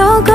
লগতে ঘৰে খনি